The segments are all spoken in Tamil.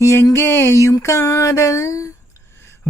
எங்கேயும் காதல்.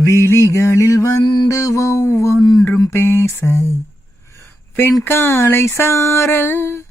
விழிகளில் வந்து ஒவ்வொன்றும் பேச. வெண்காலை சாரல்.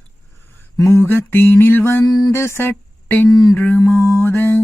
முகத்தினில் வந்து சட்டென்று மோத.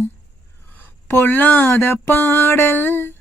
பொல்லாத பாடல்.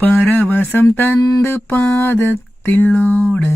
பரவசம் தந்து பாதத்தில் ஓட.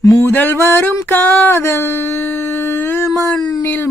முதல் வரும் காதல். மண்ணில்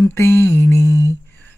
காணும் தேனே.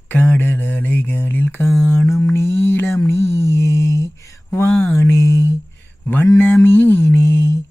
கடல் அலைகளில் காணும் நீளம் நீயே. வானே வண்ண மீனே.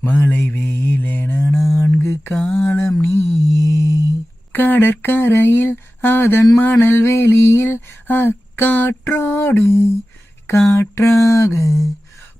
மலை வெயிலென நான்கு காலம் நீயே. கடற்கரையில் அதன் மணல் வெளியில் அக்காற்றோடு காற்றாக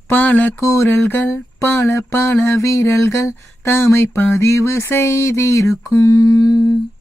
பல குரல்கள் பல பல விரல்கள் தமை பதிவு செய்திருக்கும்.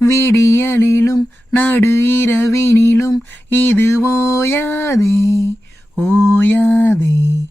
விடியலிலும் நடு இரவினிலும் இது ஓயாதே ஓயாதே.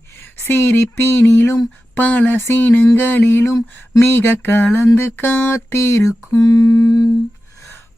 சிரிப்பினிலும் பல சீனங்களிலும் மிக கலந்து காத்திருக்கும்.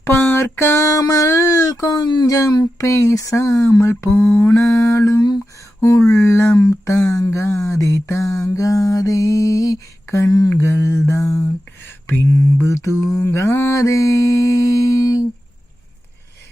பார்க்காமல் கொஞ்சம் பேசாமல் போனாலும் உள்ளம் தாங்காதே தாங்காதே. கண்கள் தான் பின்பு தூங்காதே.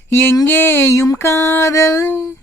எங்கேயும் காதல்.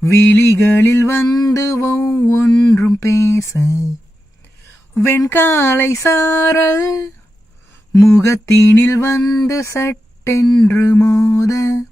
விழிகளில் வந்து ஒவ்வொன்றும் பேச. வெண்காலை சாரல். முகத்தினில் வந்து சட்டென்று மோத.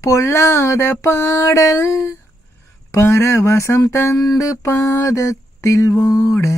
பொல்லாத பாடல். பரவசம் தந்து பாதத்தில் ஓட.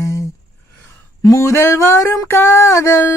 முதல் வரும் காதல்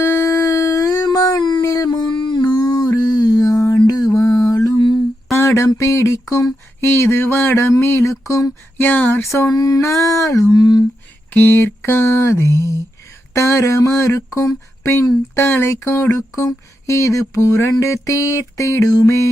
மண்ணில் முன்னூறு ஆண்டு வாழும். அடம் பிடிக்கும் இது வடம் இழுக்கும் யார் சொன்னாலும் கேட்காதே. தர மறுக்கும் பின் தலை கொடுக்கும் இது புரண்டு தீர்த்திடுமே.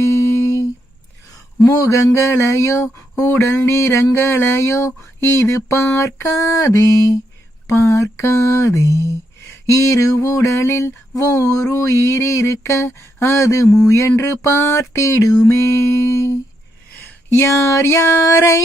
முகங்களையோ உடல் நிறங்களையோ இது பார்க்காதே. பார்க்காதே. இரு உடலில் ஓர் உயிர் இருக்க அது முயன்று பார்த்திடுமே. யார் யாரை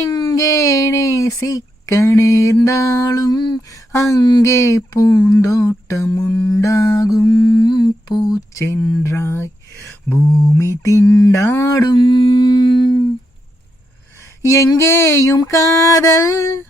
எங்கே நேசிக்க நேர்ந்தாலும் அங்கே பூந்தோட்டம் உண்டாகும். பூச்சென்றாய் பூமி திண்டாடும். எங்கேயும் காதல்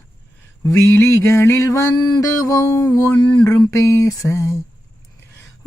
விழிகளில் வந்து ஒவ்வொன்றும் பேச.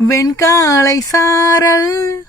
வெண்காலை சாரல்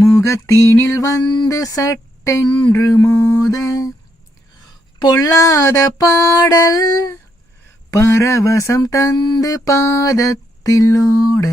முகத்தினில் வந்து சட்டென்று மோத. பொல்லாத பாடல் பரவசம் தந்து பாதத்தில் ஓட.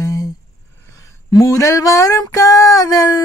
முதல் வாரம் காதல்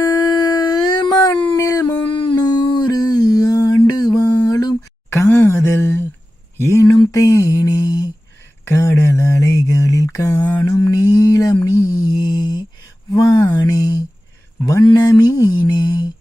தேனே கடல் அலைகளில் காணும் நீளம் நீயே. வானே வண்ண மீனே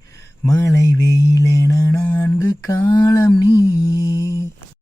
மலை வெயிலென நான்கு காலம் நீயே.